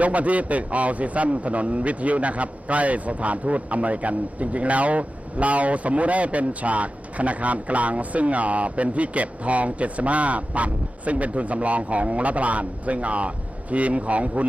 ยกมาที่ตึกออลซีซันถนนวิทยุนะครับ ใกล้สถานทูตอเมริกัน จริง ๆ แล้ว เราสมมุติให้เป็นฉากธนาคารกลาง ซึ่งเป็นที่เก็บทอง 75 ตัน ซึ่งเป็นทุนสำรองของรัฐบาล ซึ่งทีมของคุณ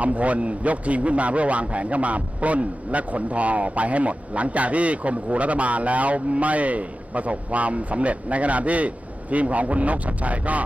อำพลยกทีมขึ้นมาเพื่อวางแผนเข้ามาปล้นและขนทองออกไปให้หมด หลังจากที่ข่มขู่รัฐบาลแล้วไม่ประสบความสำเร็จในขณะที่ทีมของคุณนกชัดชัยก็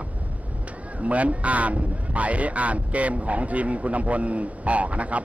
เหมือนอ่านไปอ่านเกมของทีมคุณอำพลออกนะครับ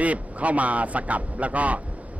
รีบเข้ามาสกัดแล้วก็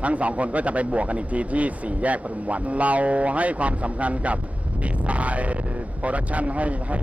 ทั้งสองคนก็จะไปบวกกันอีกทีที่สี่แยกปทุมวัน เราให้ความสำคัญกับดีไซน์โปรดักชันให้ให้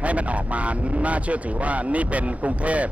ให้มันออกมา น่าเชื่อถือว่านี่เป็นกรุงเทพ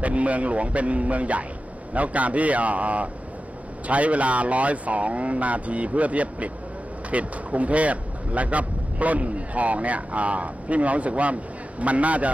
เป็นเมืองหลวงเป็นเมืองใหญ่ แล้วการที่ใช้เวลาร้อยสองนาทีเพื่อที่จะปิดปิดกรุงเทพ แล้วก็ปล้นทองเนี่ยพี่มีความรู้สึกว่า มันน่าจะ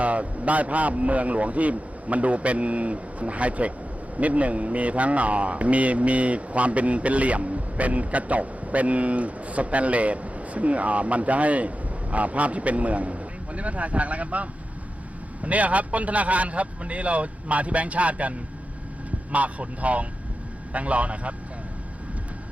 ได้ภาพเมืองหลวงที่มันดูเป็นไฮเทคนิดหนึ่งมีทั้งเอ่อมีมีความเป็นเป็นเหลี่ยม เป็นกระจก เป็นสแตนเลสซึ่งอ่ามันจะให้อ่าภาพที่เป็นเมือง วันนี้มาถ่ายฉากอะไรกันบ้างวันนี้อะครับปล้นธนาคารครับ วันนี้เรามาที่แบงก์ชาติกัน มาขนทองแตงรอหนะครับ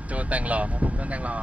โจแต่งรอครับผมต้องแต่งรอ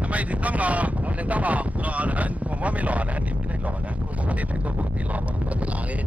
ทำไมถึงต้องรอผมถึงต้องรอรอนะผมว่าไม่รอนะอันนี่ไม่ได้รอนะ ปกติแต่งตัวปกติรอมารอนี่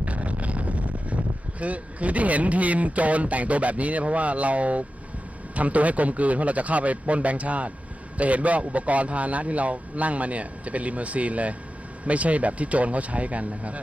คือคือที่เห็นทีมโจรแต่งตัวแบบนี้เนี่ยเพราะว่าเราทำตัวให้กลมกลืนเพราะเราจะเข้าไปปล้นแบงค์ชาติ จะเห็นว่าอุปกรณ์พาหนะที่เรานั่งมาเนี่ยจะเป็นลิมูซีนเลย ไม่ใช่แบบที่โจรเขาใช้กันนะครับ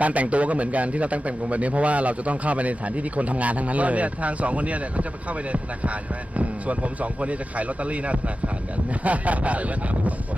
การแต่งตัวก็เหมือนกันที่เราแต่งแต่งตัวแบบนี้เพราะว่าเราจะต้องเข้าไปในสถานที่ที่คนทำงานทั้งนั้นก็เลยเนี่ยทางสองคนเนี้เนี่ยเขาจะเข้าไปในธนาคารใช่ไหมอืม ส่วนผมสองคนเนี้จะขายลอตเตอรี่หน้าธนาคารกัน ใส่แว่นตาทั้งสองคน